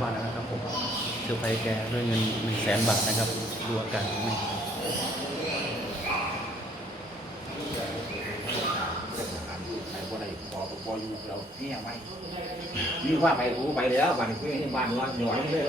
บ้านแล้วนะครับผมเธอไปแกด้วยเงินหนึ่งแสนบาทนะครับดูอาการของแม่เราเนี่ยไม่นี่ว่าไปรู้ไปแล้วบ้านกูนี่บ้านร้อนหน่อยเลย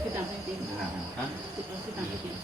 คือตามให้จริง ฮะ คือตามให้จริง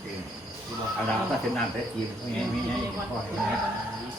เอาดาวถ้าเป็นน้ำแต่จีนไม่ไงไม่ไงพ่อเห็นไหม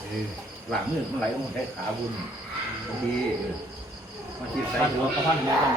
เออหลังมือมันไหลลงได้ขาบุญบางทีเออมาคิดใส่บ้นหัหัววกระพันเนี่ยกัน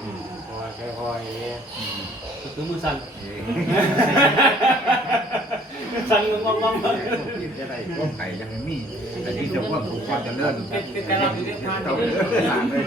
อืมเพราะว่าแค่คอยอย่างเงี้ยอืมก็คือมือสั่นเออสั่นงงงงคิดจะได้พวกไข่ยังมีแต่ที่จะว่าถูกความเจริญเราเลิกทางเลย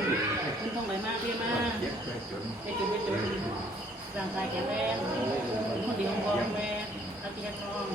คุณต้องไหลมากพี่มากเจ็บเลยจนไปจุดไปจุดร่างกายแข็งแรง คนดีของพ่อแม่อาเจียนทอง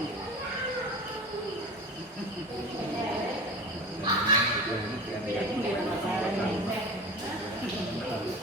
เออมันเกิดอะไรอย่างคนดีนี้ของพ่อแม่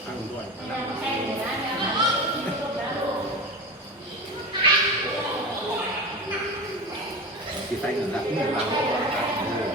ตั้งด้วยที่ใส่เงินรักเงินรักเออ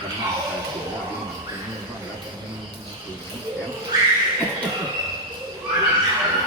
มันมากแต่เสียว่าที่มันเป็นเงินห้องแล้วมันมีคือแถม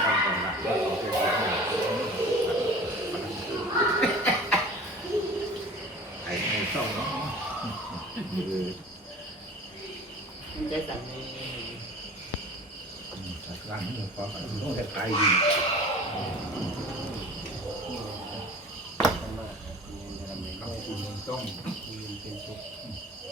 ต้องต้องรักว่าเขาเป็นไอ้ไอ้เศร้าเนาะคือใจสั่นนี่ร่างมันความฝันต้องจะตายดีธรรมะมีอะไรไม่ต้ได้องคุณต้องยืนเป็นสุข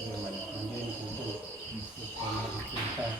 เมื่อมันมันยืนถึงสุขสุขความไม่กินข้าว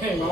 ให้หมอ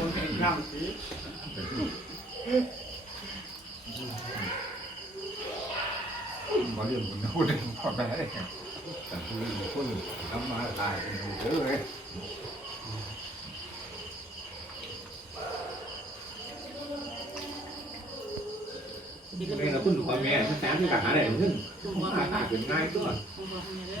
แกะเป็นคนกินข้าวสิมาเรื่องคุณพูดเรื่องพ่อแม่แต่คุยคนทำมาตายเป็นเยอะเลยดีก็นี่เป็นเราคุณพ่อแม่ที่แสนที่กัดหาได้ขึ้นคุณมาพ่อตายเป็นง่ายตัวคุณพ่อคุณแม่เลย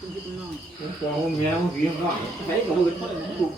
คุณพี่คุณน้องผมฟ้องเมียผมผีน้องใช้กับมือเขาเลยถูก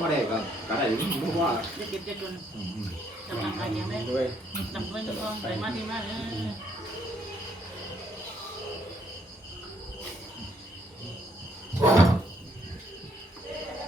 ก็ได้ก็ก็ได้เพราะว่าจะเก็บจะจนจำร่างกายแข็งแรงด้วยจำเงินทองไหลมาที่มาเลย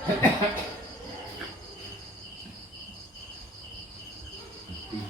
ปีไ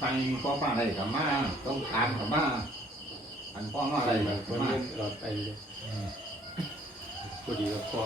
ฟมีพ่อป้าอะไรกับมาต้องทานกับมาอันพ่อน้อะไรใส่กับมันมาหลอดไปเลยพอดีกับพ่อ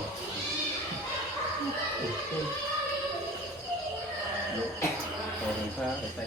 พอเป็นผ้าไปใส่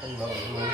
ท่านบอกมึง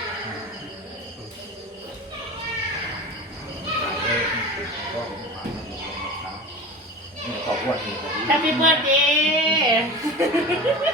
ขอบคุณที่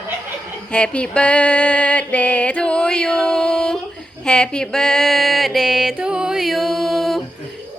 แ Happy birthday to you Happy birthday to you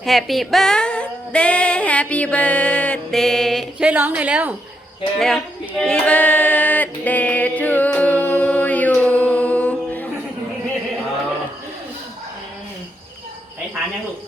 Happy birthday Happy birthday ช่วยร้องหน่อยเร็วเร็ว Happy birthday to you ไอ้ฐานยังลูก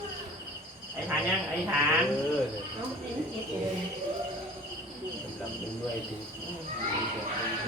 ไอ้ฐานยังไอ้ฐาน เออ ลำเป็นด้วยดี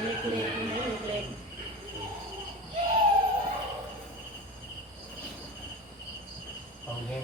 เล็กๆเล็กต้องแห้ง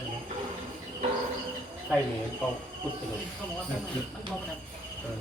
ใส่เหนือต้องพุทธเลยๆเขาบอกว่ามันมันบอกแบบเออ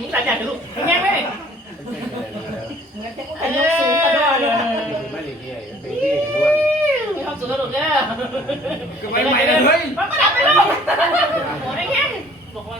นี่หลายอย่างลูกแง่ไหมไม่ใช่อะไรแล้วเหมือนจะพูดกันยกสูงกระโดดเลยไม่หลีกเลี่ยงเป็นที่นด้วยมีความสุขกระโดดเด้อก็ไม่ใหม่เลยเฮ้ย มันประดับไปลูกโอ้ได้แง่บอกว่า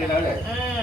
ปึ๊บไปแล้วเลยเออ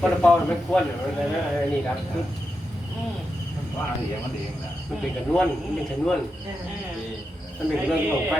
พอเราเป่ามันไม่ควรหรืออะไรนะไอ้นี่ครับคืออืมว่าเสียมันเองนะมันเป็นกระนวลมันเป็นกระนวลเออมันเป็นกระนวลของไฟ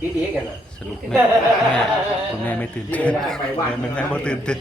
ตีดีกันอะ สรุปแม่แม่คุณแม่ไม่ตื่นเต้นแม่แม่แม่บ่ตื่นเต้น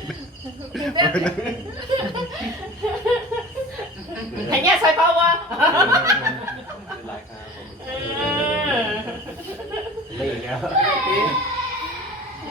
ไอ้เนี่ยใส่เปล่าวะเออ